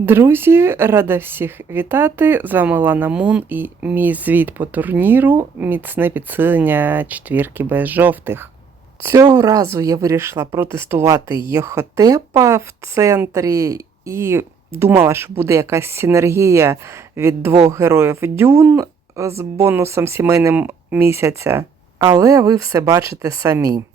Друзі, рада всіх вітати. З вами Лана Мун і мій звіт по турніру міцне підсилення четвірки без жовтих. Цього разу я вирішила протестувати Йохотепа в центрі і думала, що буде якась синергія від двох героїв Дюн з бонусом сімейним місяця. Але ви все бачите самі.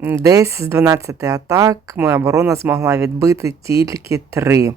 Десь з 12 атак моя оборона змогла відбити тільки 3.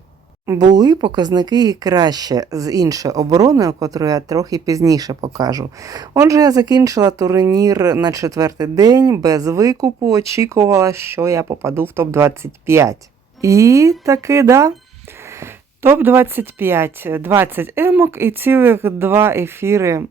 Були показники і краще з іншою обороною, яку я трохи пізніше покажу. Отже, я закінчила турнір на четвертий день без викупу, очікувала, що я попаду в топ-25. І таки, да. Топ-25, 20 емок і цілих два ефіри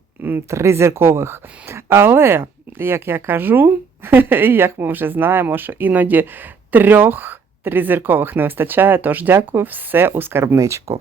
тризіркових. Але, як я кажу, як ми вже знаємо, що іноді трьох тризіркових не вистачає, тож дякую, все у скарбничку.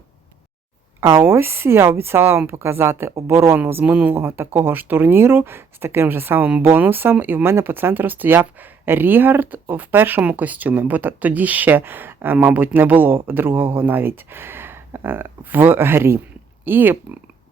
А ось я обіцяла вам показати оборону з минулого такого ж турніру з таким же самим бонусом, і в мене по центру стояв Рігард в першому костюмі, бо тоді ще, е, мабуть, не було другого навіть е, в грі. І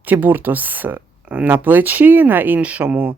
Тібуртус на плечі, на іншому,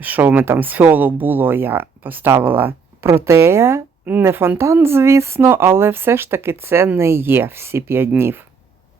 що ми там з фіолу було, я поставила протея. Не фонтан, звісно, але все ж таки це не є всі 5 днів.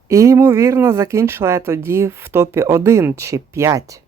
І, ймовірно, закінчила я тоді в топі 1 чи 5.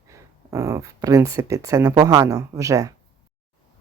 Е, В принципі, це непогано вже.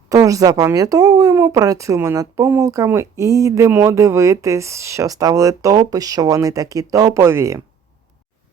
Тож запам'ятовуємо, працюємо над помилками і йдемо дивитись, що ставили топи, що вони такі топові.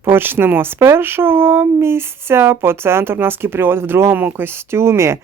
Почнемо з першого місця. По центру у нас кіпріот в другому костюмі.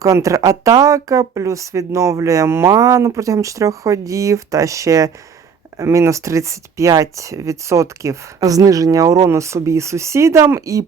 Контратака, плюс відновлює ману протягом 4 ходів, та ще мінус 35% зниження урону собі і сусідам. І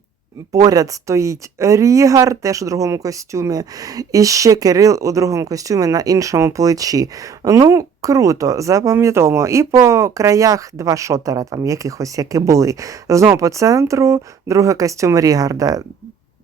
поряд стоїть Рігар, теж у другому костюмі. І ще Кирил у другому костюмі на іншому плечі. Ну, круто, запам'ятовуємо. І по краях два шотера, там якихось, які були. Знову по центру, другий костюм Рігарда.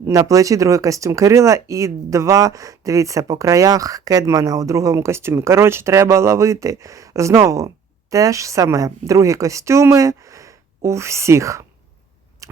На плечі другий костюм Кирила і два, дивіться, по краях Кедмана у другому костюмі. Коротше, треба ловити. Знову те ж саме. Другі костюми у всіх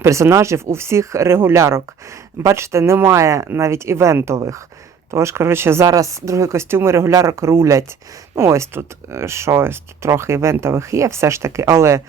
персонажів, у всіх регулярок. Бачите, немає навіть івентових. Тож, коротше, зараз другі костюми регулярок рулять. Ну, ось тут е, щось тут трохи івентових є, все ж таки, але е,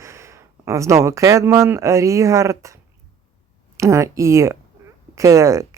знову Кедман, Рігард е, і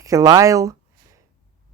Келайл.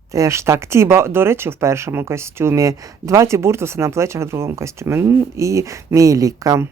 Теж так. Тіба, до речі, в першому костюмі. Два Тібуртуса на плечах в другому костюмі. Ну, і Міліка.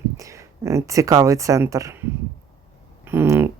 Е, Цікавий центр.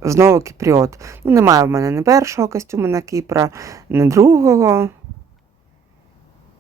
Знову Кіпріот. Ну, немає в мене ні першого костюму на Кіпра, ні другого.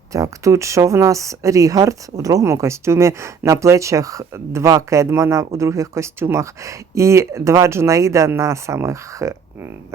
Так, тут що в нас? Рігард у другому костюмі, на плечах два Кедмана у других костюмах і два Джунаїда на самих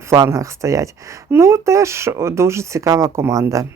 флангах стоять. Ну, теж дуже цікава команда.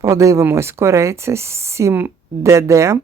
Подивимось, корейця 7DD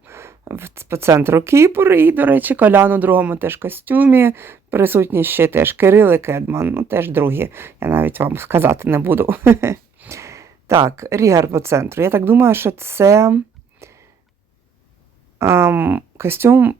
по центру Кіпр. І, до речі, Колян у другому теж костюмі. Присутні ще теж Кирил і Кедман, ну теж другі. Я навіть вам сказати не буду. Так, Рігар по центру. Я так думаю, що це ем, костюм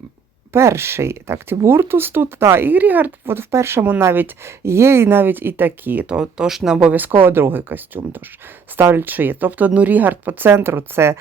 перший. Так, Тібуртус тут, так, і Рігард от в першому навіть є, і навіть і такі. То, тож не обов'язково другий костюм. Тож ставлять, що є. Тобто, ну, Рігард по центру це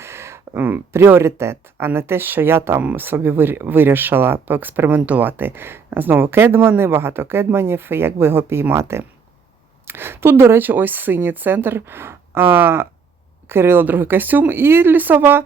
ем, пріоритет, а не те, що я там собі вирішила поекспериментувати. Знову кедмани, багато кедманів, як би його піймати. Тут, до речі, ось синій центр, а, Кирило другий костюм, і лісова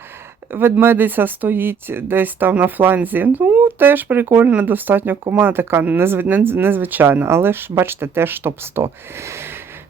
ведмедиця стоїть десь там на фланзі. Ну, теж прикольна, достатньо команда, така незв- незвичайна, але ж, бачите, теж топ-100.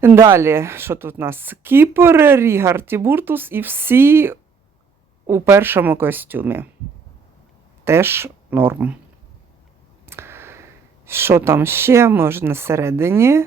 Далі, що тут у нас? Кіпер, Рігар, Тібуртус і всі у першому костюмі. Теж норм. Що там ще? Може, на середині.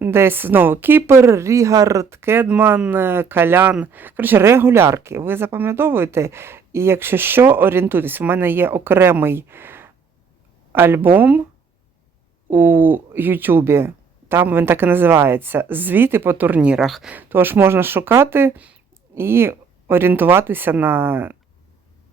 Десь знову Кіпер, Рігард, Кедман, е, Калян. Коротше, регулярки. Ви запам'ятовуєте? І якщо що, орієнтуйтесь, у мене є окремий альбом у Ютубі. Там він так і називається Звіти по турнірах. Тож можна шукати і орієнтуватися на.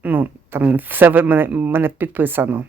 Ну, там все мене, мене підписано.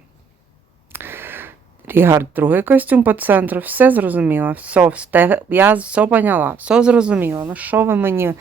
Рігард, другий костюм по центру, все зрозуміло. Все, встиг... я все поняла, все зрозуміло. Ну що ви мені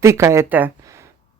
тикаєте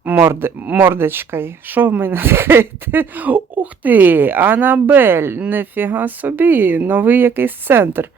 морд... мордочкою? Що ви мене тикаєте? Ух ти, Анабель, нефіга собі, новий якийсь центр.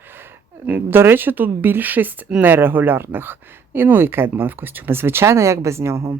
До речі, тут більшість нерегулярних. І ну і Кедман в костюмі. Звичайно, як без нього.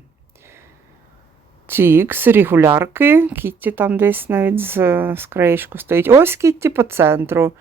Тікс, регулярки. Кітті там десь навіть з, з краєчку стоїть. Ось Кітті по центру.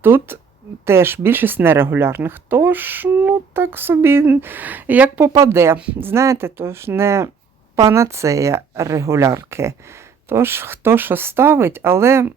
Тут теж більшість нерегулярних. Тож, ну, так собі, як попаде. Знаєте, тож не панацея регулярки. Тож, хто що ставить, але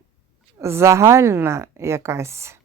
загальна якась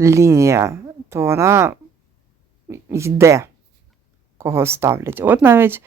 лінія, то вона йде, кого ставлять. От навіть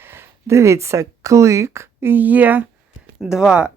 дивіться, клик є, два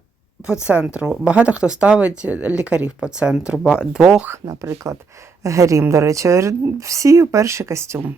по центру. Багато хто ставить лікарів по центру, двох, наприклад, грім, до речі, всі у перший костюм.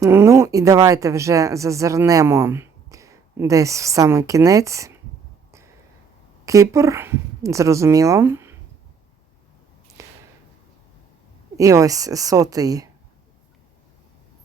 Ну, і давайте вже зазирнемо десь в саме кінець. Кіпр, зрозуміло. І ось сотий.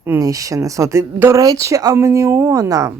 Ні, ще не сотий. До речі, Амніона.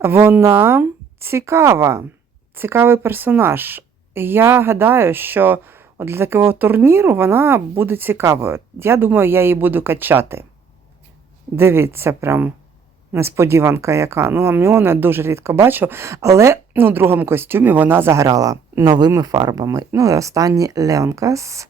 Вона цікава. Цікавий персонаж. Я гадаю, що для такого турніру вона буде цікавою. Я думаю, я її буду качати. Дивіться, прям несподіванка яка. Ну, Амніона дуже рідко бачу, але ну, у другому костюмі вона заграла новими фарбами. Ну і останній Леонкас.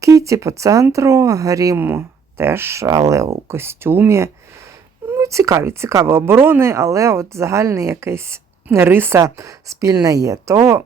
Кіті по центру, Грім теж, але у костюмі. Ну, цікаві, цікаві оборони, але от загальний якийсь риса спільна є. То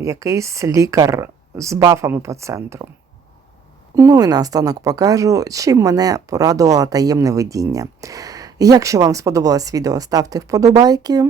якийсь лікар з бафами по центру. Ну і наостанок покажу, чим мене порадувало таємне видіння. Якщо вам сподобалось відео, ставте вподобайки.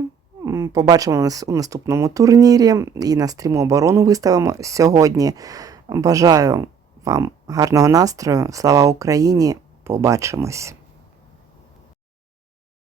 Побачимо нас у наступному турнірі і на стріму оборону виставимо сьогодні. Бажаю вам гарного настрою. Слава Україні! Побачимось!